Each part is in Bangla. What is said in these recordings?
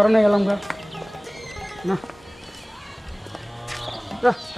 অরণ্যে গেলাম গা। না।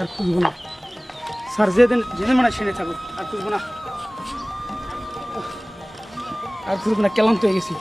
আর খুঁজবো না। স্যার, যেদিন যেদিন মানে সেনে থাকুক, আর খুঁজবো না। আর খুঁজবো না কেলাম তো হয়ে গেছি।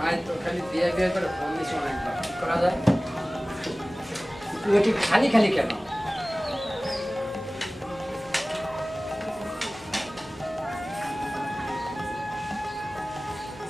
মায়ের তো খালি বিয়ে বিয়ে করে ফোন দিস অনেকবার কি করা যায়? তুই এটি খালি খালি কেন?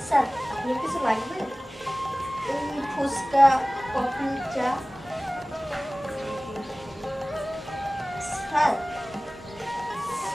স্যার আপনার কিছু লাগবে? ফুচকা কফি চা? স্যার।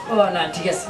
ও না ঠিক আছে।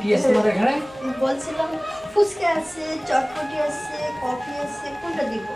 কি আছে এখানে? বলছিলাম ফুচকা আছে চটপটি আছে কফি আছে কোনটা দিব?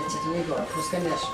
আচ্ছা তুমি করো ফুচকা নিয়ে আসো।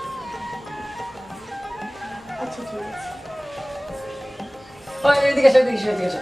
আচ্ছা ঠিক আছে। এদিকে এদিকে এদিকে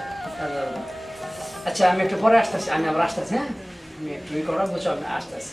আচ্ছা আমি একটু পরে আসতেছি আমি আবার আসতেছি হ্যাঁ? আমি একটু ই করো বুঝছ আমি আসতেছি।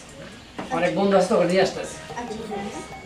অনেক বন্ধু আসতে নিয়ে আসতেছি। আচ্ছা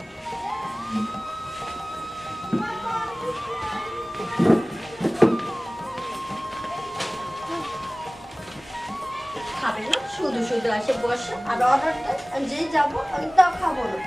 শুধু আসে, বসে, আর অর্ডার দেয়, আমি যেই যাব, আমি তাও খাব না।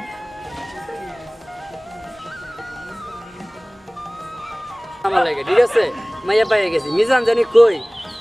আমার লাগে, ঠিক আছে? মাইয়া পেয়ে গেছি। মিজান জানি কই?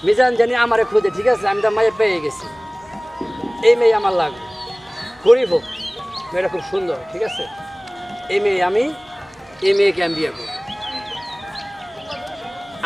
মিজান জানি আমারে খুঁজে, ঠিক আছে? আমি তো মাইয়া পেয়ে গেছি। এই মেয়ে আমার লাগবে। গরিব হোক, মেয়েটা খুব সুন্দর, ঠিক আছে? এই মেয়ে আমি, এই মেয়েকে আমি বিয়ে করব।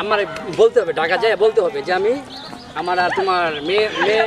আমার বলতে হবে, ঢাকা যায় বলতে হবে যে আমি আমার আর তোমার মেয়ে মেয়ে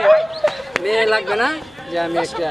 মেয়ে লাগবে না যে আমি একটা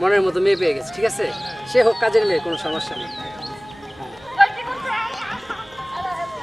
মনের মতো মেয়ে পেয়ে গেছি, ঠিক আছে? সে হোক কাজের মেয়ে, কোনো সমস্যা নেই।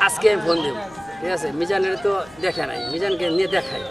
আজকে আমি ফোন দেবো, ঠিক আছে? মিজানের তো দেখা নাই, মিজানকে নিয়ে দেখাই।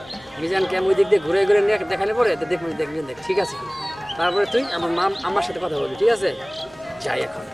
মিজানকে আমি ওই দিক দিয়ে ঘুরে ঘুরে নিয়ে দেখালে পরে তো দেখবি দেখবি দেখ ঠিক আছে? তারপরে তুই আমার মা আমার সাথে কথা বলবি, ঠিক আছে? যাই এখন।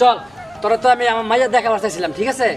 চল। তোরা তো আমি আমার মায়ের দেখা চাইছিলাম ঠিক আছে?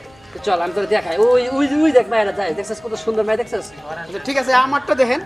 চল আমি তোরা দেখাই। ওই ওই ওই দেখ মায়েরা যায় দেখছিস কত সুন্দর মায়ের দেখছিস? আচ্ছা, ঠিক আছে আমারটা দেখেন।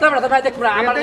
তারপরে তো ভাই দেখব আমার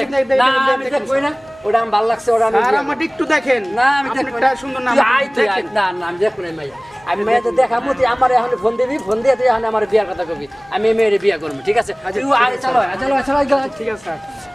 না, আমি দেখ, না ওটা আমার ভালো লাগছে ওটা আমি আর একটু দেখেন। না আমি দেখব সুন্দর না তুই তুই না না আমি দেখব না মাইয়া। আমি মাইয়া তো দেখাবো তুই আমার এখন ফোন দিবি ফোন দিয়ে তুই এখন আমার বিয়ার কথা কবি। আমি এই মেয়ের বিয়ে করব ঠিক আছে? আচ্ছা, তুই আয় চলো চলো চলো আয়, চলো। আয়। ঠিক আছে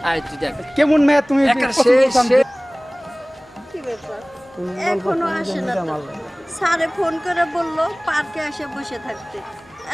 আয় তুই দেখ। কেমন মেয়ে তুমি? একটা কি ব্যাপার? এখনও আসে না। স্যারে ফোন করে বলল পার্কে এসে বসে থাকতে।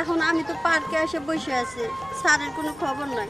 এখন আমি তো পার্কে এসে বসে আছি স্যারের কোনো খবর নাই।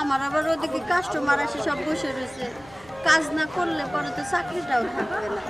আমার আবার ওদিকে কাস্টমার এসে সব বসে রয়েছে। কাজ না করলে পরে তো চাকরিটাও থাকবে না।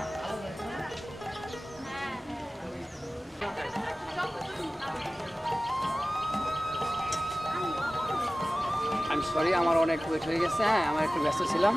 আমি সরি আমার অনেক ওয়েট হয়ে গেছে হ্যাঁ আমার একটু ব্যস্ত ছিলাম।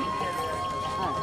হ্যাঁ।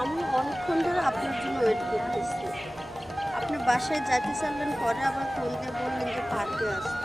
আমি অনেকক্ষণ ধরে আপনার জন্য ওয়েট করতেছি। আপনি বাসায় যাইতে চাইলেন পরে আবার ফোন দিয়ে বললেন যে পার্কে আসতে।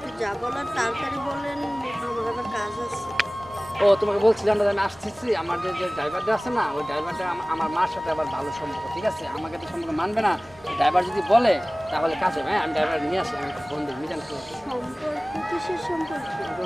তো যা বলার তাড়াতাড়ি বললেন আমার আবার কাজ আছে। ও তোমাকে বলছিলাম না যে আমি আসতেছি। আমার যে যে ড্রাইভারটা আছে না ওই ড্রাইভারটা আমার মার সাথে আবার ভালো সম্পর্ক ঠিক আছে? আমাকে তো সম্পর্ক মানবে না। ড্রাইভার যদি বলে তাহলে কাজ হবে হ্যাঁ? আমি ড্রাইভার নিয়ে আসি আমি একটু ফোন দিই মিজান সম্পর্ক?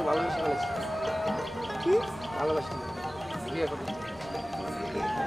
ভালোবাসি ভালোবাসি বিয়ে করব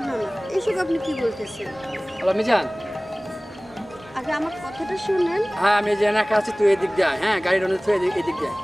না না এসব আপনি কি বলতেছেন? হ্যালো মিজান। আগে আমার কথাটা শুনেন। হ্যাঁ আমি যে এলাকা আছি তুই এদিক দিয়ে আয়, হ্যাঁ গাড়ি রোডে তুই এদিক এদিক দিয়ে আয়।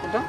কোনটা?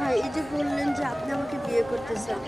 না এই যে বললেন যে আপনি আমাকে বিয়ে করতে চান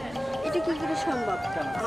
এটা কি করে সম্ভব?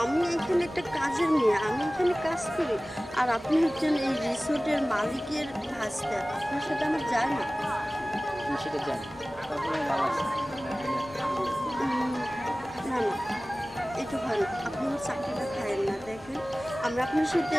আমি এখানে একটা কাজের মেয়ে আমি এখানে কাজ করি। আর আপনি হচ্ছেন এই রিসোর্টের মালিকের ভাস্তা আপনার সাথে আমার যায় না। আমি সেটা জানি। তারপরে ভালো আছে উম, না না। এটা হয় না আপনি আমার চাকরিটা খায়েন না দেখেন। আমরা আপনার সাথে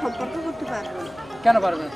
সম্পর্ক করতে পারব না। কেন পারবেন?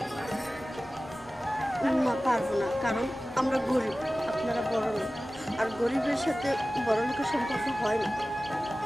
না? পারব না কারণ আমরা গরিব আপনারা বড় লোক। আর গরিবের সাথে বড় লোকের সম্পর্ক হয় না।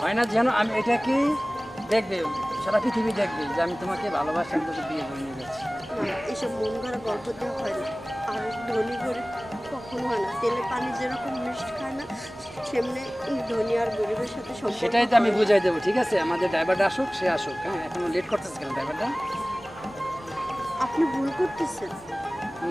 হয় না যেন আমি এটা কি দেখবে? সারা পৃথিবী দেখবে যে আমি তোমাকে ভালোবাসি বিয়ে করে নিয়ে যাচ্ছি। এইসব মন গল্প দেওয়া হয় না। আর ধনী গরিব কখনো হয় না। তেলে পানি যেরকম মিষ্টি খায় না সেমনি ধনী আর গরিবের সাথে সম্পর্ক সেটাই তো আমি বুঝাই দেবো ঠিক আছে? আমাদের ড্রাইভারটা আসুক সে আসুক। হ্যাঁ এখনও লেট করতেছে কেন ড্রাইভারটা আপনি ভুল করতেছেন।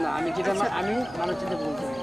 না আমি যেটা আমি মানুষ চিন্তা বলতে পারি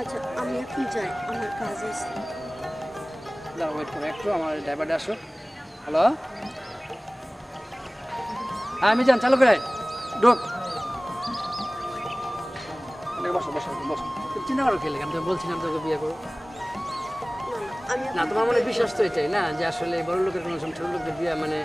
আচ্ছা আমি এখন যাই আমার কাজ আছে। দাঁড়া ওয়েট করো একটু আমার ড্রাইভারটা আসুক। হ্যালো হ্যাঁ আমি যান চালু করে। ঢোক। বসো বসো বসো তুমি চিন্তা করো খেলে আমি তো বলছিলাম তোকে বিয়ে করো না তোমার মনে বিশ্বাস তো এটাই না যে আসলে বড় লোকের কোনো সময় ছোট লোকদের বিয়ে মানে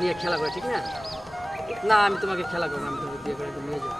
নিয়ে খেলা করে ঠিক না? না আমি তোমাকে খেলা করব আমি তোমাকে বিয়ে করে নিয়ে যাব।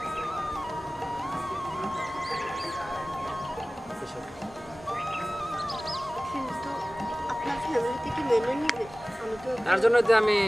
তার জন্য তো আমি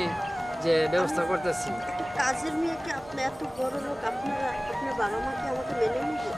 যে ব্যবস্থা করতেছি। কাজের মেয়েকে আপনি এত বড় লোক আপনারা আপনার বাবা মাকে আমাকে মেনে নেবে?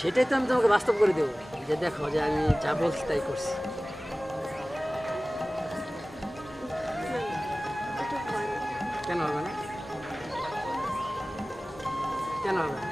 সেটাই তো আমি তোমাকে বাস্তব করে দেবো। যে দেখো যে আমি যা বলছি তাই করছি। কেন হবে না? কেন হবে না?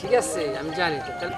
ঠিক আছে আমি জানি তো। তাহলে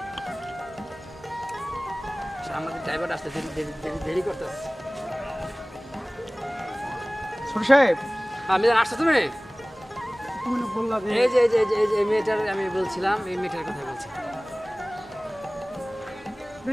আমাদের ড্রাইভার আসতে দেরি দেরি দেরি দেরি করতেছে। ছোট সাহেব। আমি আসছো তুমি? এই যে এই যে এই যে- এই যে এই মেয়েটার আমি বলছিলাম এই মেয়েটার কথা বলছি।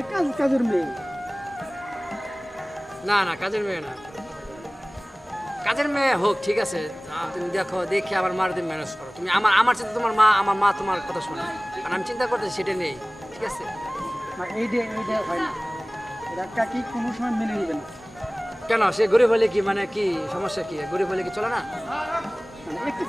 কাজ কাজের মেয়ে। না না কাজের মেয়ে না। কাজের মেয়ে হোক ঠিক আছে। তুমি দেখো দেখে আবার মার তুমি ম্যানেজ করো। তুমি আমার আমার সাথে তোমার মা আমার মা তোমার কথা শোনে। আর আমি চিন্তা করতে সেটা নেই ঠিক আছে? কোনো সময় মেনে নেবে না। কেন? সে গরিব হলে কি মানে কি সমস্যা কি? গরিব হলে কি চলে না?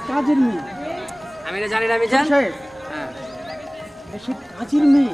কাজের মেয়ে? আমি এটা জানি না আমি ছোট জান হ্যাঁ। সে কাজের মেয়ে।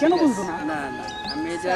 কেন বলব না? না না আমি এটা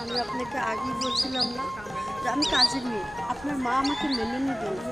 আমি আপনাকে আগেই বলছিলাম না যে আমি কাজের মেয়ে। আপনার মা আমাকে মেনে নেবে না।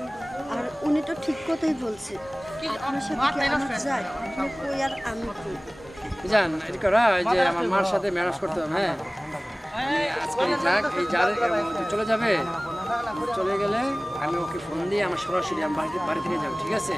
আর উনি তো ঠিক কথাই বলছে। আপনার সাথে কি আমার যায়? আপনি কই আর আমি কই? জান এটা করা যে আমার মার সাথে ম্যানেজ করতে হবে হ্যাঁ। আমি আজকে যাক এই যার চলে যাবে চলে গেলে আমি ওকে ফোন দিয়ে আমার সরাসরি আমি বাড়িতে বাড়ি থেকে যাব ঠিক আছে?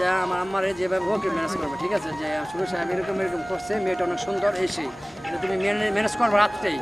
যা আমার আম্মারে যেভাবে হোক ম্যানেজ করব ঠিক আছে? যে শুরু সাহেব এরকম এরকম করছে মেয়েটা অনেক সুন্দর এই সেই এটা তুমি ম্যানেজ করব রাত্রেই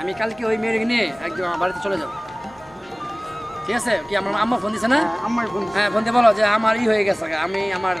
আমি কালকে ওই মেয়েকে নিয়ে একদম আমার বাড়িতে চলে যাব। ঠিক আছে? কি আমার আম্মা ফোন দিছে না? আমার বোন হ্যাঁ ফোন দিয়ে বলো যে আমার ই হয়ে গেছে আমি আমার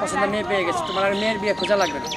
পছন্দের মেয়ে পেয়ে গেছি তোমার আর মেয়ের বিয়ে খোঁজা লাগবে না।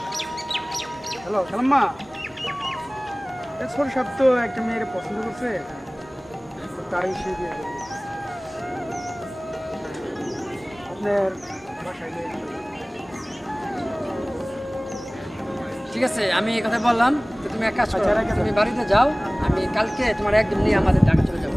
হ্যালো সালাম্মা। ছোট তো একটা মেয়ের পছন্দ করছে। তারই সে বিয়ে করবে। আপনার বাসায় ঠিক আছে আমি এই কথা বললাম। তো তুমি এক কাজ করো আচ্ছা, তুমি বাড়িতে যাও আমি কালকে তোমার একদম নিয়ে আমাদের ঢাকা চলে যাব।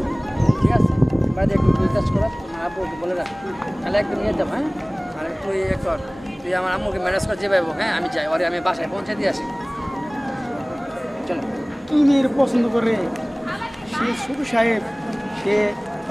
ঠিক আছে? বাড়িতে একটু রিচার্জ করো তোমার আব্বুকে বলে রাখো। তাহলে একদম নিয়ে যাব হ্যাঁ? আর একটু ইয়ে কর তুই আমার আম্মুকে ম্যানেজ করে যেভাবে হ্যাঁ? আমি যাই ওরে আমি বাসায় পৌঁছে দিয়ে আসি। চলো। কি মেয়ের পছন্দ করে সে ছোট সাহেব সে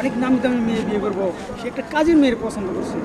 অনেক নামি দামি মেয়ে বিয়ে করব সে একটা কাজের মেয়ের পছন্দ করছে।